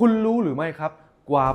คุณรู้หรือไม่ครับกว่า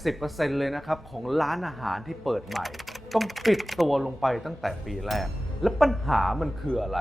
80%เลยนะครับของร้านอาหารที่เปิดใหม่ ต้องปิดตัวลงไปตั้งแต่ปีแรก และปัญหามันคืออะไร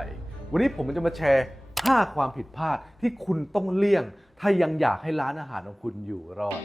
วันนี้ผมจะมาแชร์ 5 ความผิดพลาดที่คุณต้องเลี่ยง ถ้ายังอยากให้ร้านอาหารของคุณอยู่รอด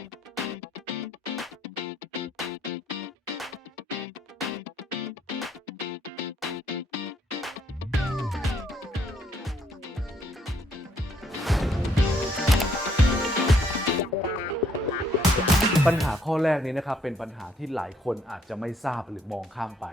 ปัญหาข้อแรกนี้นะครับเป็นปัญหาที่หลายคนอาจจะไม่ทราบหรือมองข้ามไป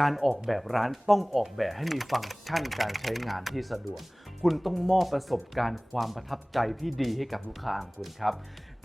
การออกแบบร้านต้องออกแบบให้มีฟังก์ชันการใช้งานที่สะดวก คุณต้องมอบประสบการณ์ความประทับใจที่ดีให้กับลูกค้าของคุณครับ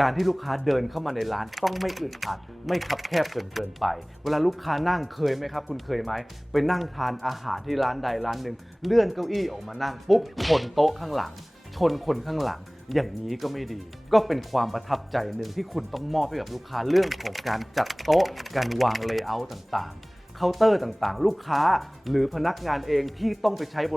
การที่ลูกค้าเดินเข้ามาในร้านต้องไม่อึดอัดไม่คับแคบจนเกินไป เวลาลูกค้านั่งเคยไหมครับ คุณเคยไหมไปนั่งทานอาหารที่ร้านใดร้านหนึ่งเลื่อนเก้าอี้ออกมานั่งปุ๊บชนโต๊ะข้างหลัง ชนคนข้างหลัง อย่างนี้ก็ไม่ดี ก็เป็นความประทับใจหนึ่งที่คุณต้องมอบให้กับลูกค้าเรื่องของการจัดโต๊ะ การวางเลเยอร์ต่างๆ เคาน์เตอร์ต่างๆ ลูกค้า หรือพนักงานเองที่ต้องไปใช้บ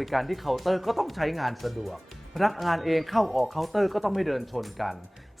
ริการที่เคาน์เตอร์ก็ต้องใช้งานสะดวก พนักงานเองเข้าออกเคาน์เตอร์ก็ต้องไม่เดินชนกัน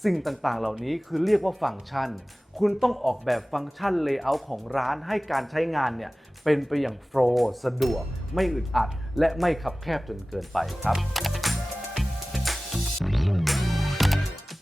สิ่งต่างๆ เหล่านี้คือเรียกว่าฟังก์ชัน คุณต้องออกแบบฟังก์ชันเลเยอร์ของร้านให้การใช้งานเนี่ยเป็นไปอย่างโฟล์สะดวก ไม่อึดอัด และไม่ขับแคบจนเกินไปครับ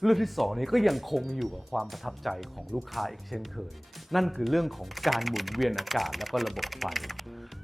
เรื่องที่สองนี้ก็ยังคงอยู่กับความประทับใจของลูกค้าอีกเช่นเคย นั่นคือเรื่องของการหมุนเวียนอากาศแล้วก็ระบบไฟ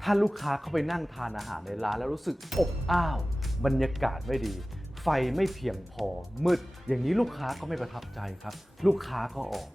ถ้าลูกค้าเข้าไปนั่งทานอาหารในร้านแล้วรู้สึกอบอ้าว บรรยากาศไม่ดี ไฟไม่เพียงพอมืด อย่างนี้ลูกค้าก็ไม่ประทับใจครับ ลูกค้าก็ออก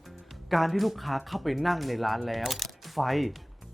การที่ลูกค้าเข้าไปนั่งในร้านแล้ว ไฟ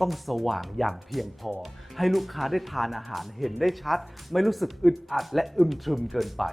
ต้องสว่างอย่างเพียงพอ ให้ลูกค้าได้ทานอาหารเห็นได้ชัด ไม่รู้สึกอึดอัดและอึมครึมเกินไป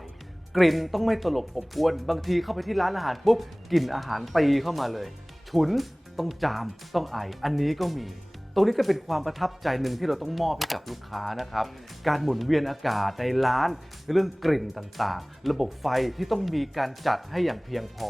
กลิ่นต้องไม่ตลบอบอวน บางทีเข้าไปที่ร้านอาหารปุ๊บกลิ่นอาหารตีเข้ามาเลย ฉุนต้องจามต้องไออันนี้ก็มี ตรงนี้ก็เป็นความประทับใจหนึ่งที่เราต้องมอบให้กับลูกค้านะครับ การหมุนเวียนอากาศในร้านเรื่องกลิ่นต่างๆ ระบบไฟที่ต้องมีการจัดให้อย่างเพียงพอ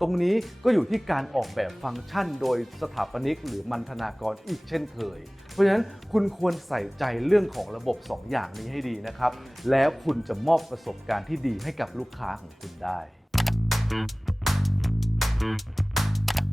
ตรงนี้ก็อยู่ที่การออกแบบฟังก์ชัน โดยสถาปนิกหรือมันธนากรอีกเช่นเคย เพราะฉะนั้นคุณควรใส่ใจเรื่องของระบบ 2 อย่างนี้ให้ดีนะครับ แล้วคุณจะมอบประสบการณ์ที่ดีให้กับลูกค้าของคุณได้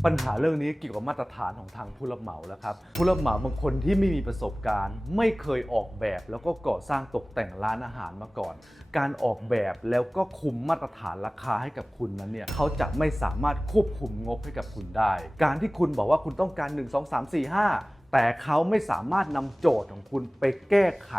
ปัญหาเรื่องนี้เกี่ยวกับมาตรฐานของทางผู้รับเหมาแล้วครับผู้รับเหมาบางคนที่ไม่มีประสบการณ์ ไม่เคยออกแบบ แล้วก็ก่อสร้างตกแต่งร้านอาหารมาก่อน การออกแบบแล้วก็คุมมาตรฐานราคาให้กับคุณนั้นเนี่ยเขาจะไม่สามารถควบคุมงบให้กับคุณได้ การที่คุณบอกว่าคุณต้องการ 1 2 3 4 5แต่เขาไม่สามารถนำโจทย์ของคุณไปแก้ไข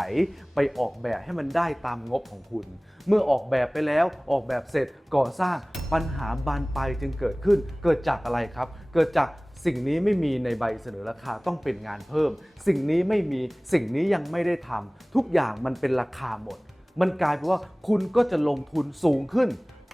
ไปออกแบบให้มันได้ตามงบของคุณ เมื่อออกแบบไปแล้วออกแบบเสร็จก่อสร้าง ปัญหาบานปลายจึงเกิดขึ้น เกิดจากอะไรครับ เกิดจากสิ่งนี้ไม่มีในใบเสนอราคาต้องเป็นงานเพิ่ม สิ่งนี้ไม่มีสิ่งนี้ยังไม่ได้ทำทุกอย่างมันเป็นราคาหมด มันกลายเป็นว่าคุณก็จะลงทุนสูงขึ้น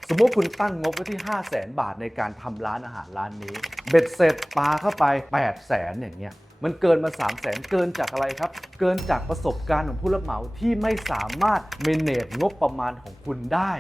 สมมติคุณตั้งงบไว้ที่ 5 0 0แสนบาทในการทำร้านอาหารร้านนี้ เบ็ดเสร็จปลาเข้าไป 8 0 0แสนอย่างเงี้ยมันเกินมา 3 0 0แสนเกินจากอะไรครับ เกินจากประสบการณ์ของผู้รับเหมาที่ไม่สามารถเมเนจงบประมาณของคุณได้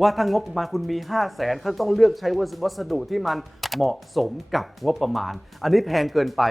ว่าถ้างบประมาณคุณมี 5 0 0แสนเขาต้องเลือกใช้วัสดุที่มันเหมาะสมกับงบประมาณ อันนี้แพงเกินไป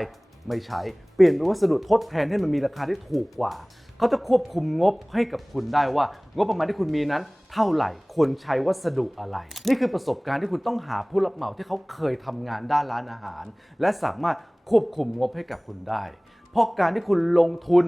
ไม่ใช้ เปลี่ยนเป็นวัสดุทดแทนให้มันมีราคาที่ถูกกว่าเขาจะควบคุมงบให้กับคุณได้ว่า งบประมาณที่คุณมีนั้น เท่าไหร่ควรใช้วัสดุอะไร นี่คือประสบการณ์ที่คุณต้องหาผู้รับเหมาที่เขาเคยทำงานด้านร้านอาหาร และสามารถควบคุมงบให้กับคุณได้ เพราะการที่คุณลงทุน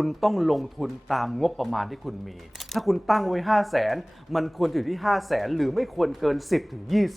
คุณต้องลงทุนตามงบประมาณที่คุณมี ถ้าคุณตั้งไว้ 5 0 0แสนมันควรอยู่ที่ 5 0 0แสนหรือไม่ควรเกิน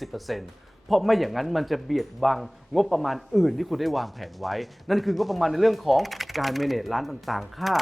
10-20%เพราะไม่อย่างนั้นมันจะเบียดบังงบประมาณอื่นที่คุณได้วางแผนไว้ นั่นคืองบประมาณในเรื่องของการเมเนจร้านต่างๆ ค่า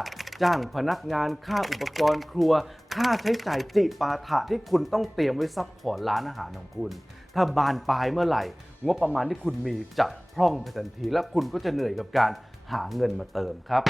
จ้างพนักงาน ค่าอุปกรณ์ครัว ค่าใช้จ่ายจิปาถะที่คุณต้องเตรียมไว้ซัพพอร์ตร้านอาหารของคุณ ถ้าบานปลายเมื่อไหร่ งบประมาณที่คุณมีจะพร่องไปทันที และคุณก็จะเหนื่อยกับการ หาเงินมาเติมครับ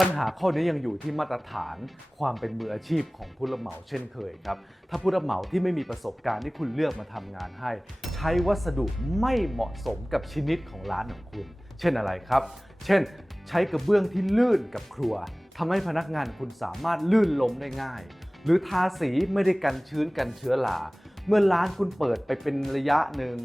ปัญหาข้อนี้ยังอยู่ที่มาตรฐานความเป็นมืออาชีพของผู้รับเหมาเช่นเคยครับ ถ้าผู้รับเหมาที่ไม่มีประสบการณ์ที่คุณเลือกมาทำงานให้ ใช้วัสดุไม่เหมาะสมกับชนิดของร้านของคุณ เช่นอะไรครับ เช่น ใช้กระเบื้องที่ลื่นกับครัวทำให้พนักงานคุณสามารถลื่นล้มได้ง่าย หรือทาสีไม่ได้กันชื้นกันเชื้อราเมื่อร้านคุณเปิดไปเป็นระยะหนึ่ง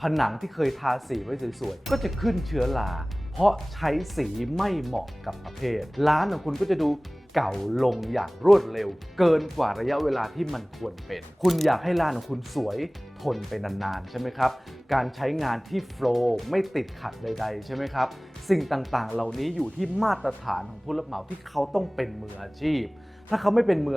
ผนังที่เคยทาสีไว้สวยๆ ก็จะขึ้นเชื้อราเพราะใช้สีไม่เหมาะกับประเภท ร้านของคุณก็จะดูเก่าลงอย่างรวดเร็ว เกินกว่าระยะเวลาที่มันควรเป็น คุณอยากให้ร้านของคุณสวยทนไปนานๆ ใช่ไหมครับ การใช้งานที่โฟล์ไม่ติดขัดใด ๆ ใช่ไหมครับ สิ่งต่างๆ เหล่านี้อยู่ที่มาตรฐานของผู้รับเหมาที่เขาต้องเป็นมืออาชีพ ถ้าเขาไม่เป็นมือ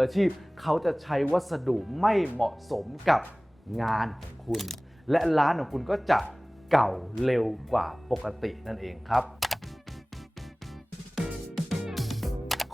อาชีพ เขาจะใช้วัสดุไม่เหมาะสมกับงานของคุณ และร้านของคุณก็จะเก่าเร็วกว่าปกตินั่นเองครับ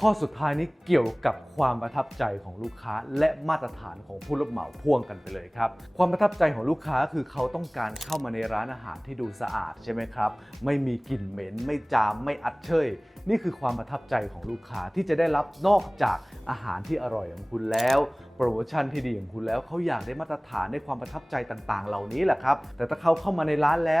ข้อสุดท้ายนี้เกี่ยวกับความประทับใจของลูกค้า และมาตรฐานของผู้รับเหมาพ่วงกันไปเลยครับ ความประทับใจของลูกค้าคือเขาต้องการเข้ามาในร้านอาหารที่ดูสะอาดใช่ไหมครับ ไม่มีกลิ่นเหม็น ไม่จาม ไม่อัดเชย นี่คือความประทับใจของลูกค้าที่จะได้รับนอกจากอาหารที่อร่อยของคุณแล้ว โปรโมชั่นที่ดีของคุณแล้วเขาอยากได้มาตรฐานได้ความประทับใจต่างๆ เหล่านี้แหละครับ แต่ถ้าเขาเข้ามาในร้านแล้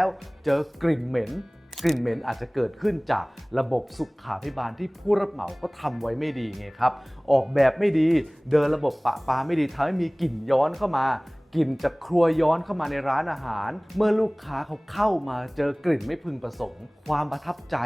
ว เจอกลิ่นเหม็น กลิ่นเหม็นอาจจะเกิดขึ้นจากระบบสุขาภิบาลที่ผู้รับเหมาก็ทำไว้ไม่ดีไงครับ ออกแบบไม่ดีเดินระบบปะปาไม่ดีทำให้มีกลิ่นย้อนเข้ามากลิ่นจากครัวย้อนเข้ามาในร้านอาหาร เมื่อลูกค้าเขาเข้ามาเจอกลิ่นไม่พึงประสงค์ ความประทับใจ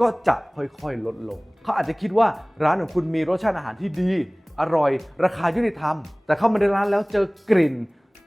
ก็จะค่อยๆลดลง เขาอาจจะคิดว่าร้านของคุณมีรสชาติอาหารที่ดี อร่อย ราคายุติธรรม แต่เข้ามาในร้านแล้วเจอกลิ่น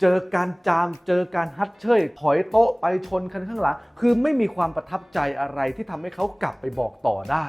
เจอการจามเจอการฮัดเชยถอยโต๊ะไปชนคันข้างหลัง คือไม่มีความประทับใจอะไรที่ทำให้เขากลับไปบอกต่อได้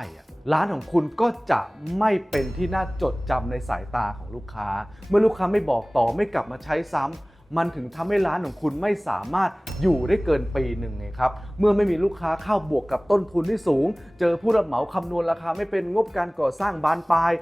ร้านของคุณก็จะไม่เป็นที่น่าจดจำในสายตาของลูกค้า เมื่อลูกค้าไม่บอกต่อไม่กลับมาใช้ซ้ำมันถึงทำให้ร้านของคุณไม่สามารถอยู่ได้เกินปีหนึ่งไงครับ เมื่อไม่มีลูกค้าเข้าบวกกับต้นทุนที่สูง เจอผู้รับเหมาคำนวณราคาไม่เป็นงบการก่อสร้างบานปลาย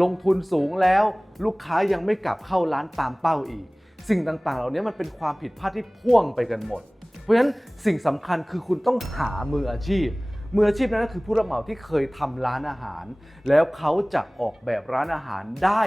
ลงทุนสูงแล้ว ลูกค้ายังไม่กลับเข้าร้านตามเป้าอีก สิ่งต่างๆ เหล่านี้มันเป็นความผิดพลาดที่พ่วงไปกันหมด เพราะฉะนั้นสิ่งสำคัญคือคุณต้องหามืออาชีพ มืออาชีพนั้นก็คือผู้รับเหมาที่เคยทำร้านอาหาร แล้วเขาจะออกแบบร้านอาหารได้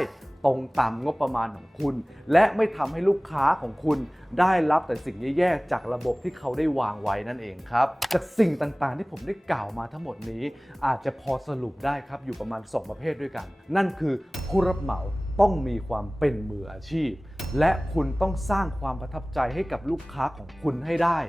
ตรงตามงบประมาณของคุณ และไม่ทำให้ลูกค้าของคุณได้รับแต่สิ่งแย่ๆจากระบบที่เขาได้วางไว้นั่นเองครับจากสิ่งต่างๆที่ผมได้กล่าวมาทั้งหมดนี้ อาจจะพอสรุปได้ครับอยู่ประมาณ 2 ประเภทด้วยกัน นั่นคือผู้รับเหมาต้องมีความเป็นมืออาชีพ และคุณต้องสร้างความประทับใจให้กับลูกค้าของคุณให้ได้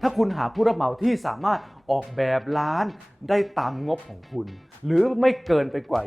ถ้าคุณหาผู้รับเหมาที่สามารถออกแบบร้านได้ตามงบของคุณ หรือไม่เกินไปกว่า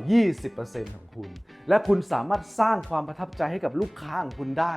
20%ของคุณ และคุณสามารถสร้างความประทับใจให้กับลูกค้าของคุณได้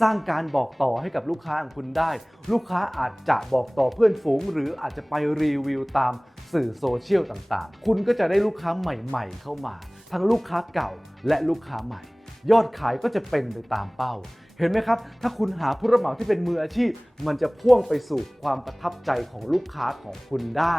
สร้างการบอกต่อให้กับลูกค้าของคุณได้ ลูกค้าอาจจะบอกต่อเพื่อนฝูง หรืออาจจะไปรีวิวตามสื่อโซเชียลต่างๆ คุณก็จะได้ลูกค้าใหม่ ๆ เข้ามา ทั้งลูกค้าเก่าและลูกค้าใหม่ ยอดขายก็จะเป็นไปตามเป้า เห็นไหมครับ ถ้าคุณหาผู้รับเหมาที่เป็นมืออาชีพ มันจะพ่วงไปสู่ความประทับใจของลูกค้าของคุณได้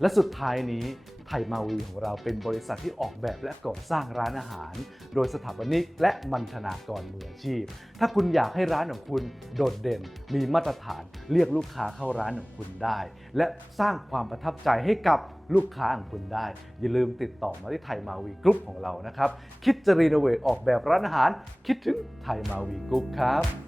และสุดท้ายนี้ไทยมาวีของเราเป็นบริษัทที่ออกแบบและก่อสร้างร้านอาหาร โดยสถาปนิกและมันธนากรมืออาชีพ ถ้าคุณอยากให้ร้านของคุณโดดเด่น มีมาตรฐานเรียกลูกค้าเข้าร้านของคุณได้ และสร้างความประทับใจให้กับลูกค้าของคุณได้ อย่าลืมติดต่อมาที่ไทยมาวีกรุ๊ปของเรานะครับ คิดจะรีโนเวทออกแบบร้านอาหาร คิดถึงไทยมาวีกรุ๊ปครับ